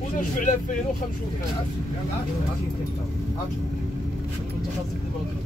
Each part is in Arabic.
ونشفع على 2005 بحال المتخصص دابا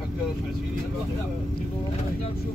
حكا سمعتيني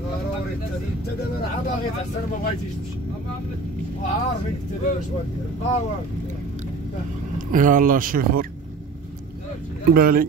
ضروري انت دابا راه باغي تحسن ما بغيتيش تمشي هو يلا شوفر بالي.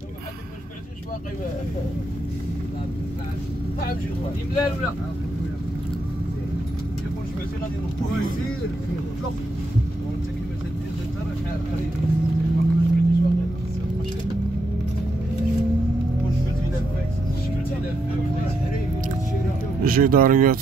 جداريات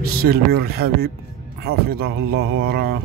السلبير الحبيب. حفظه الله ورعاه.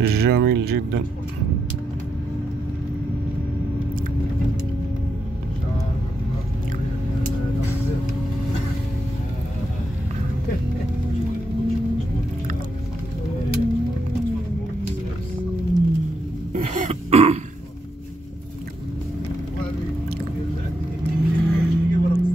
جميل جدا.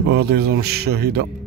وضيزم الشاهدة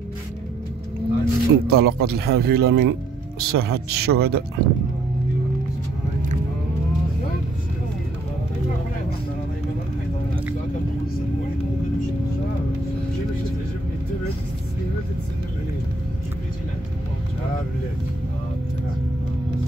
انطلقت الحافلة من ساحة الشهداء.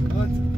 جينا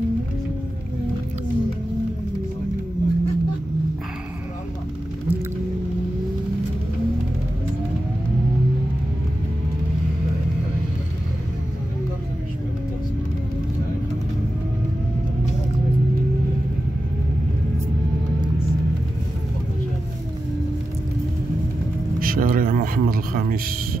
الخامس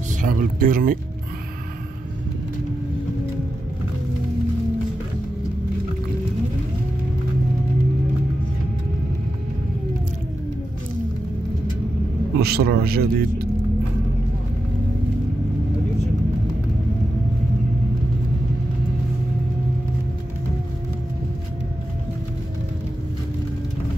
أصحاب البيرمي. مشروع جديد.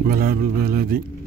الملعب البلدي.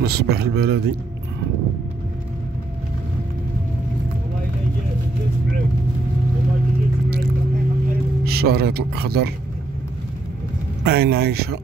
مسبح البلدي. الشريط الأخضر. عين عيشة؟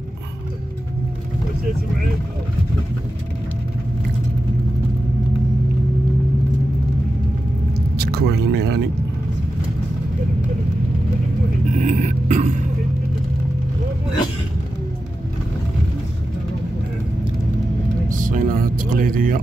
التقليدية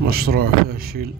مشروع فاشل.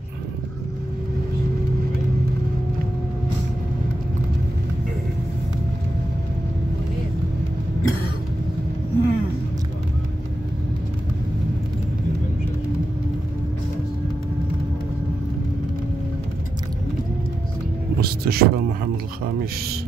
مستشفى محمد الخامس.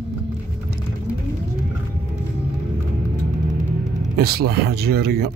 إصلاحات جارية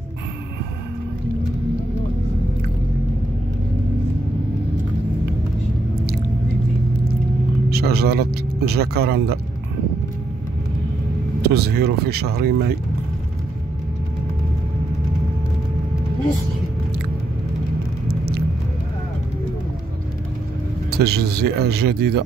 شجرة الجاكاراندا تزهر في شهر ماي. تجزئة جديدة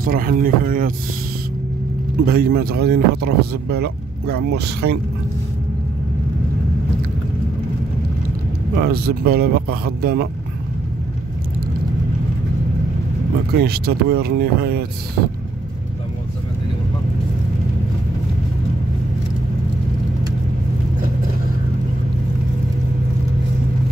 مطرح النفايات. بهيمات غاديين فترة في الزبالة قاع موسخين. الزبالة باقا خدامة. ما كاينش تدوير النفايات.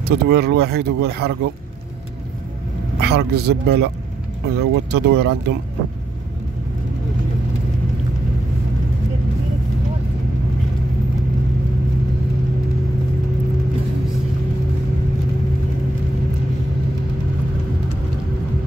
التدوير الوحيد هو الحرق. حرق الزبالة. هذا هو التدوير عندهم.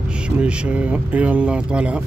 شميشة يلا طالعة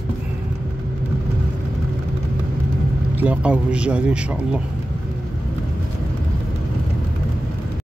تلاقاو في الجهد إن شاء الله.